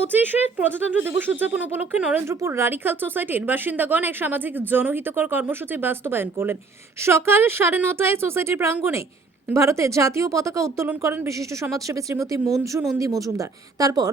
পঁচিশে প্রজাতন্ত্র দিবস উদযাপন উপলক্ষে নরেন্দ্রপুর রারিখাল সোসাইটির বাসিন্দাগণ এক সামাজিক জনহিতকর কর্মসূচি বাস্তবায়ন করলেন। সকাল সাড়ে নটায় সোসাইটির প্রাঙ্গণে ভারতে জাতীয় পতাকা উত্তোলন করেন বিশিষ্ট সমাজসেবী শ্রীমতী মঞ্জু নন্দী মজুমদার। তারপর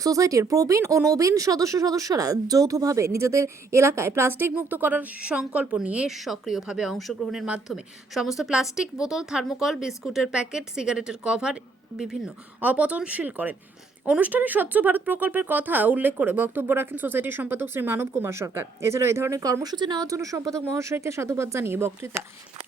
সোসাইটির প্রবীণ ও নবীন সদস্য সদস্যরা যৌথভাবে নিজেদের এলাকায় প্লাস্টিক মুক্ত করার সংকল্প নিয়ে সক্রিয়ভাবে অংশগ্রহণের মাধ্যমে সমস্ত প্লাস্টিক বোতল, থার্মোকল, বিস্কুটের প্যাকেট, সিগারেটের কভার, বিভিন্ন অপচনশীল করেন। অনুষ্ঠানে স্বচ্ছ ভারত প্রকল্পের কথা উল্লেখ করে বক্তব্য রাখেন সোসাইটির সম্পাদক শ্রী মানব কুমার সরকার। এছাড়াও এই ধরনের কর্মসূচি নেওয়ার জন্য সম্পাদক মহাশয়কে সাধুবাদ জানিয়ে বক্তৃতা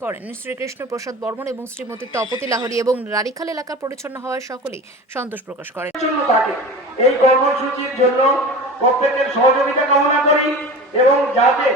করেন। শ্রীকৃষ্ণ প্রসাদ বর্মন এবং শ্রীমতী তপতি লাহরি এবং রারিখাল এলাকা পরিচ্ছন্ন হওয়ায় সকলেই সন্তোষ প্রকাশ করেন। এই কর্মসূচির জন্য প্রত্যেকের সহযোগিতা কামনা করি এবং যাতে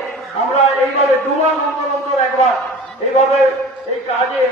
আমরা এইভাবে দু মাস অন্তর অন্তর একবার এইভাবে এই কাজে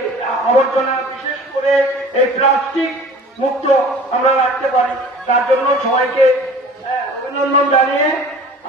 আবর্জনা বিশেষ করে এই প্লাস্টিক মুক্ত আমরা রাখতে পারি। তার জন্য সবাইকে আহ, অভিনন্দন জানিয়ে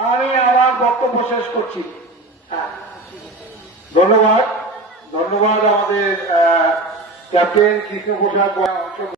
আমি আমার বক্তব্য শেষ করছি। হ্যাঁ। ধন্যবাদ। ধন্যবাদ আমাদের ক্যাপ্টেন কৃষ্ণপ্রসাদ অংশগ্রহণ